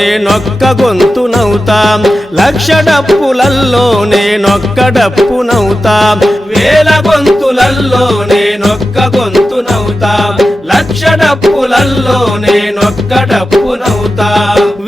గొంతులల్లో నేనొక్క గొంతునవుతా లక్ష డప్పులల్లో నేనొక్క డప్పునవుతా వేల గొంతులల్లో నేనొక్క గొంతునవుతా లక్ష డప్పులల్లో నేనొక్క డప్పునవుతా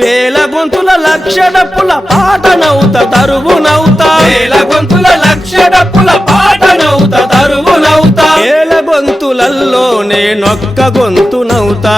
వేల గొంతుల లక్ష డప్పుల పాటనవుతా తరువునవుతా వేల గొంతుల లక్ష డప్పుల పాట వేల గొంతులల్లో నేనొక్క గొంతునవుతా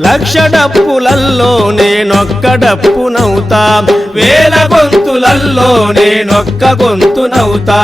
లక్ష డప్పులల్లో నేనొక్క డప్పునవుతా వేల గొంతులల్లో నేనొక్క గొంతునవుతా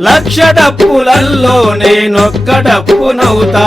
లక్ష డప్పులల్లో నేనొక్క డప్పునవుతా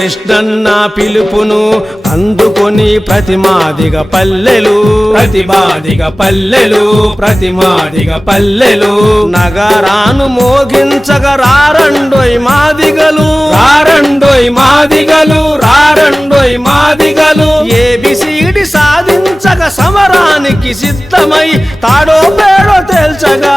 కృష్ణన్న పిలుపును అందుకొని ప్రతిమాదిగ పల్లెలు. ప్రతిమాదిగ పల్లెలు ప్రతిమాదిగ పల్లెలు. నగరాను మోగించగ రారండోయ్ మాదిగలు. రారండోయ్ మాదిగలు రారండోయ్ మాదిగలు. ఏబిసిడి సాధించగ సమరానికి సిద్ధమై తాడో పేడో తేల్చగా.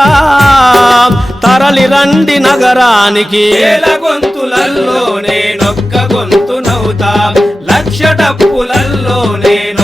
తరలి రండి నగరానికి. ఏల గొంతులల్లో డప్పులల్లో నేను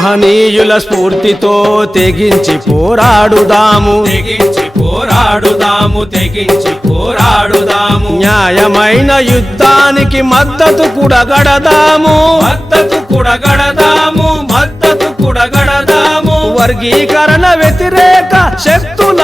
మహనీయుల స్ఫూర్తితో తెగించి పోరాడుదాము. తెగించి పోరాడుదాము తెగించి పోరాడుదాము. న్యాయమైన యుద్ధానికి మద్దతు కూడగడదాము. మద్దతు కూడగడదాము మద్దతు కూడగడదాము. వర్గీకరణ వ్యతిరేక శక్తుల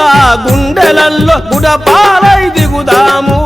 గుండెలల్లో గుడపాలై దిగుదాము.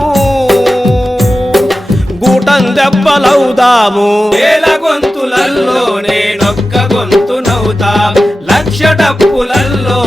గూటం దెబ్బలవుదాము. వేల లక్ష డప్పులల్లో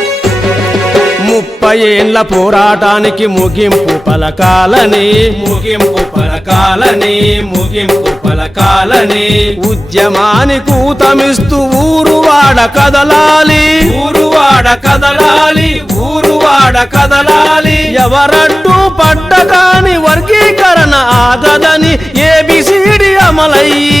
ముప్పై ఏండ్ల పోరాటానికి ముగింపు పలకాలని. ముగింపు పలకాలని ముగింపు పలకాలని. ఉద్యమానికి ఊతమిస్తూ ఊరువాడ కదలాలి. ఊరువాడ కదలాలి ఊరువాడ కదలాలి. ఎవరడ్డు పడ్డ కాని వర్గీకరణ ఆగదని ఏబిసిడి అమలయ్యి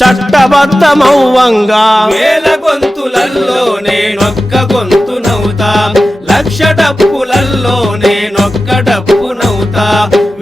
చట్టబద్ధమౌవంగా వేల గొంతులల్లో నేనొక్క గొంతు.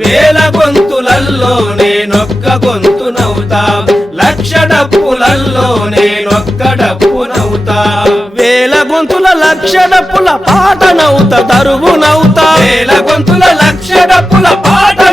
వేల గొంతులల్లో నేనొక్క గొంతు నవ్వుతా. లక్ష డప్పులల్లో నేనొక్క డప్పు నవ్వుతా. వేల గొంతుల లక్ష డప్పుల పాట నవ్వుతా తరువు నవ్వుతా. వేల గొంతుల లక్ష డప్పుల పాట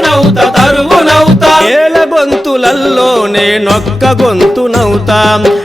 నేనొక్క గొంతునవుతా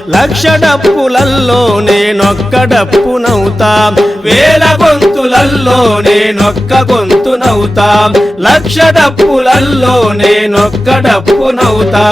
లక్ష డప్పులల్లో నేనొక్క డప్పునవుతా వేల గొంతులల్లో నేనొక్క గొంతునవుతా లక్ష డప్పులల్లో నేనొక్క డప్పునవుతా